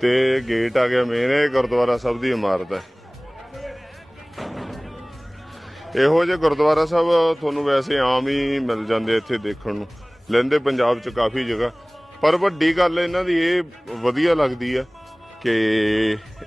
ਤੇ ਗੇਟ ਆ ਗਿਆ ਮੇਨ ਇਹ ਗੁਰਦੁਆਰਾ ਸਾਹਿਬ ਦੀ ਇਮਾਰਤ ਹੈ। ਇਹੋ ਜਿਹੇ ਗੁਰਦੁਆਰਾ ਸਾਹਿਬ ਤੁਹਾਨੂੰ ਵੈਸੇ ਆਮ ਹੀ ਮਿਲ ਜਾਂਦੇ ਇੱਥੇ ਦੇਖਣ ਨੂੰ। ਲੈਂਦੇ ਪੰਜਾਬ 'ਚ ਕਾਫੀ ਜਗ੍ਹਾ। ਪਰ ਵੱਡੀ ਗੱਲ ਇਹਨਾਂ ਦੀ ਇਹ ਵਧੀਆ ਲੱਗਦੀ ਆ ਕਿ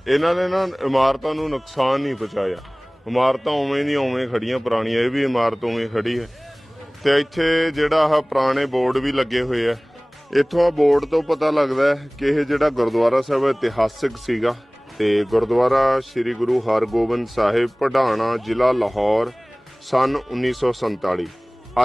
ਇਹਨਾਂ ਨੇ ਨਾ ਇਮਾਰਤਾਂ ਨੂੰ ਨੁਕਸਾਨ ਨਹੀਂ ਪਹੁੰਚਾਇਆ। ਇਮਾਰਤਾਂ ਉਵੇਂ ਦੀ ਉਵੇਂ ਖੜੀਆਂ, ਪੁਰਾਣੀਆਂ, ਇਹ ਵੀ ਇਮਾਰਤ ਉਵੇਂ ਖੜੀ ਹੈ। ਤੇ ਇੱਥੇ ਜਿਹੜਾ ਆਹ ਪੁਰਾਣੇ ਬੋਰਡ ਵੀ ਲੱਗੇ ਹੋਏ ਆ ਇੱਥੋਂ ਆ ਬੋਰਡ ਤੋਂ ਪਤਾ ਲੱਗਦਾ ਹੈ ਕਿ ਇਹ ਜਿਹੜਾ ਗੁਰਦੁਆਰਾ ਸਾਹਿਬ ਇਤਿਹਾਸਿਕ ਸੀਗਾ। ਤੇ ਗੁਰਦੁਆਰਾ ਸ੍ਰੀ ਗੁਰੂ ਹਰਗੋਬਿੰਦ ਸਾਹਿਬ ਪਢਾਣਾ ਜ਼ਿਲ੍ਹਾ ਲਾਹੌਰ ਸਨ 1947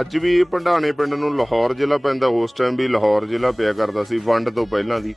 ਅੱਜ ਵੀ ਇਹ ਪਢਾਣੇ ਪਿੰਡ ਨੂੰ ਲਾਹੌਰ ਜ਼ਿਲ੍ਹਾ ਪੈਂਦਾ ਉਸ ਟਾਈਮ ਵੀ ਲਾਹੌਰ ਜ਼ਿਲ੍ਹਾ ਪਿਆ ਕਰਦਾ ਸੀ ਵੰਡ ਤੋਂ ਪਹਿਲਾਂ ਦੀ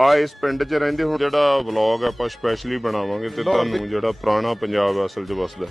ਆ ਇਸ ਪਿੰਡ 'ਚ ਰਹਿੰਦੇ ਹੁਣ ਜਿਹੜਾ ਵਲੌਗ ਆਪਾਂ ਸਪੈਸ਼ਲੀ ਬਣਾਵਾਂਗੇ ਤੇ ਤੁਹਾਨੂੰ ਜਿਹੜਾ ਪੁਰਾਣਾ ਪੰਜਾਬ ਅਸਲ 'ਚ ਵਸਦਾ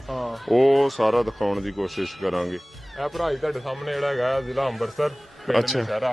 ਉਹ ਸਾਰਾ ਦਿਖਾਉਣ ਦੀ ਕੋਸ਼ਿਸ਼ ਕਰਾਂਗੇ। ਇਹ ਭਰਾ ਜੀ ਤੁਹਾਡੇ ਸਾਹਮਣੇ ਜਿਹੜਾ ਹੈਗਾ ਜ਼ਿਲ੍ਹਾ ਅੰਮ੍ਰਿਤਸਰ ਪਿੰਡ ਅੱਛਾ।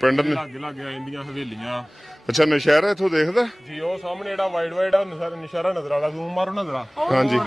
ਪਿੰਡ ਨੇ? ਲਾਗੇ ਲਾਗੇ ਇੰਡੀਆਂ ਹਵੇਲੀਆਂ। ਅੱਛਾ ਨਸ਼ਹਿਰਾ ਇੱਥੋਂ ਦੇਖਦਾ? ਜੀ ਉਹ ਸਾਹਮਣੇ ਜਿਹੜਾ ਵਾਈਡ ਵਾਈਡ ਆ ਨਸ਼ਹਿਰਾ ਨਸ਼ਹਿਰਾ ਨਜ਼ਰ ਆਲਾ ਜ਼ੂਮ ਮਾਰੋ ਨਜ਼ਰ ਆ ਹਾਂਜੀ।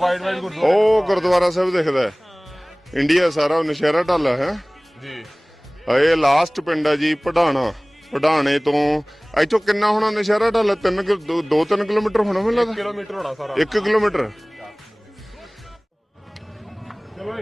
Wide wide gurdwara. ਉਹ ਗੁਰਦੁਆਰਾ ਸਾਹਿਬ ਦਿਖਦਾ ਹੈ। ਇੰਡੀਆ ਸਾਰਾ ਉਹ ਨਸ਼ਹਿਰਾ ਢਾਲਾ ਹੈ। ਜੀ। ਇਹ ਲਾਸਟ ਪਿੰਡ ਹੈ ਜੀ ਪਢਾਣਾ ਪਢਾਣੇ ਤੋਂ ਇੱਥੋਂ ਕਿੰਨਾ ਹੋਣਾ ਨਸ਼ਹਿਰਾ ਢਾਲਾ? 3 2 3 ਕਿਲੋਮੀਟਰ ਹੋਣਾ ਮੈਨੂੰ ਲੱਗਦਾ? ਕਿਲੋਮੀਟਰ ਹੋਣਾ ਸਾਰਾ। 1 ਕਿਲੋਮੀਟਰ।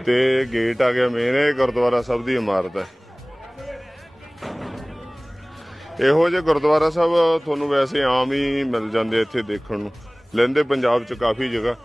ਤੇ ਗੇਟ ਆ ਗਿਆ ਮੇਨ ਇਹ ਗੁਰਦੁਆਰਾ ਸਾਹਿਬ ਦੀ ਇਮਾਰਤ ਹੈ। ਇਹੋ ਜਿਹੇ ਗੁਰਦੁਆਰਾ ਸਾਹਿਬ ਤੁਹਾਨੂੰ ਵੈਸੇ ਆਮ ਹੀ ਮਿਲ ਜਾਂਦੇ ਇੱਥੇ ਦੇਖਣ ਨੂੰ। ਲੈਂਦੇ ਪੰਜਾਬ 'ਚ ਕਾਫੀ ਜਗ੍ਹਾ।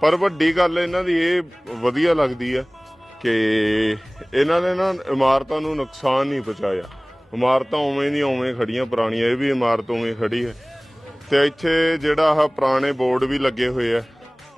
ਪਰ ਵੱਡੀ ਗੱਲ ਇਹਨਾਂ ਦੀ ਇਹ ਵਧੀਆ ਲੱਗਦੀ ਆ ਕਿ ਇਹਨਾਂ ਨੇ ਨਾ ਇਮਾਰਤਾਂ ਨੂੰ ਨੁਕਸਾਨ ਨਹੀਂ ਪਹੁੰਚਾਇਆ। ਇਮਾਰਤਾਂ ਉਵੇਂ ਦੀ ਉਵੇਂ ਖੜੀਆਂ, ਪੁਰਾਣੀਆਂ, ਇਹ ਵੀ ਇਮਾਰਤ ਉਵੇਂ ਖੜੀ ਹੈ। ਤੇ ਇੱਥੇ ਜਿਹੜਾ ਆਹ ਪੁਰਾਣੇ ਬੋਰਡ ਵੀ ਲੱਗੇ ਹੋਏ ਆ,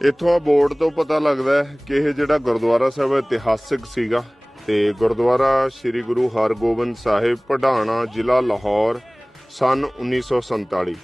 ਇੱਥੋਂ ਆ ਬੋਰਡ ਤੋਂ ਪਤਾ ਲੱਗਦਾ ਕਿ ਇਹ ਜਿਹੜਾ ਗੁਰਦੁਆਰਾ ਸਾਹਿਬ ਇਤਿਹਾਸਿਕ ਸੀਗਾ। ਤੇ ਗੁਰਦੁਆਰਾ ਸ੍ਰੀ ਗੁਰੂ ਹਰਗੋਬਿੰਦ ਸਾਹਿਬ ਪਢਾਣਾ ਜ਼ਿਲ੍ਹਾ ਲਾਹੌਰ ਸਨ 1947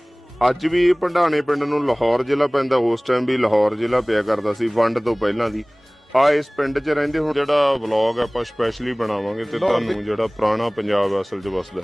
ਅੱਜ ਵੀ ਇਹ ਪਢਾਣੇ ਪਿੰਡ ਨੂੰ ਲਾਹੌਰ ਜ਼ਿਲ੍ਹਾ ਪੈਂਦਾ ਉਸ ਟਾਈਮ ਵੀ ਲਾਹੌਰ ਜ਼ਿਲ੍ਹਾ ਪਿਆ ਕਰਦਾ ਸੀ ਵੰਡ ਤੋਂ ਪਹਿਲਾਂ ਦੀ। ਆ ਇਸ ਪਿੰਡ 'ਚ ਰਹਿੰਦੇ ਹੁਣ ਜਿਹੜਾ ਵਲੌਗ ਆਪਾਂ ਸਪੈਸ਼ਲੀ ਬਣਾਵਾਂਗੇ ਤੇ ਤੁਹਾਨੂੰ ਜਿਹੜਾ ਪੁਰਾਣਾ ਪੰਜਾਬ ਅਸਲ 'ਚ ਵਸਦਾ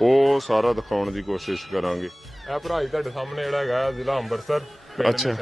ਉਹ ਸਾਰਾ ਦਿਖਾਉਣ ਦੀ ਕੋਸ਼ਿਸ਼ ਕਰਾਂਗੇ। ਇਹ ਭਰਾ ਜੀ ਤੁਹਾਡੇ ਸਾਹਮਣੇ ਜਿਹੜਾ ਹੈਗਾ ਜ਼ਿਲ੍ਹਾ ਅੰਮ੍ਰਿਤਸਰ ਪਿੰਡ ਅੱਛਾ।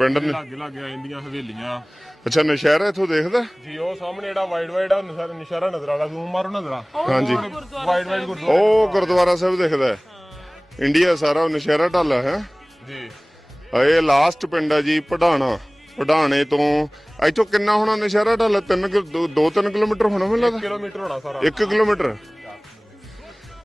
ਪਿੰਡ ਨੇ? ਲਾਗੇ ਲਾਗੇ ਇੰਡੀਆਂ ਹਵੇਲੀਆਂ। ਅੱਛਾ ਨਸ਼ਹਿਰਾ ਇੱਥੋਂ ਦੇਖਦਾ? ਜੀ ਉਹ ਸਾਹਮਣੇ ਜਿਹੜਾ ਵਾਈਡ ਵਾਈਡ ਆ ਨਸ਼ਹਿਰਾ ਨਸ਼ਹਿਰਾ ਨਜ਼ਰ ਆਲਾ ਜ਼ੂਮ ਮਾਰੋ ਨਜ਼ਰ ਆ। ਹਾਂਜੀ। Wide wide gurdwara. ਉਹ ਗੁਰਦੁਆਰਾ ਸਾਹਿਬ ਦਿਖਦਾ ਹੈ। ਇੰਡੀਆ ਸਾਰਾ ਉਹ ਨਸ਼ਹਿਰਾ ਢਾਲਾ ਹੈ। ਜੀ। ਇਹ ਲਾਸਟ ਪਿੰਡ ਹੈ ਜੀ ਪਢਾਣਾ। ਪਢਾਣੇ ਤੋਂ ਇੱਥੋਂ ਕਿੰਨਾ ਹੋਣਾ ਨਸ਼ਹਿਰਾ ਢਾਲਾ? 3 2 3 ਕਿਲੋਮੀਟਰ ਹੋਣਾ ਮੈਨੂੰ ਲੱਗਦਾ। ਕਿਲੋਮੀਟਰ ਹੋਣਾ ਸਾਰਾ। 1 ਕਿਲੋਮੀਟਰ?